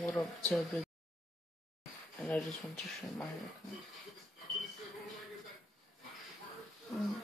What up to? And I just want to show my haircut. Mm,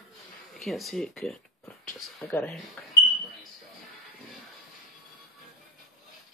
you can't see it good, but just I got a haircut.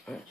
Right.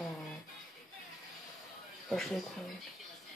Um, uh, brush liquid.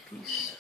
Peace.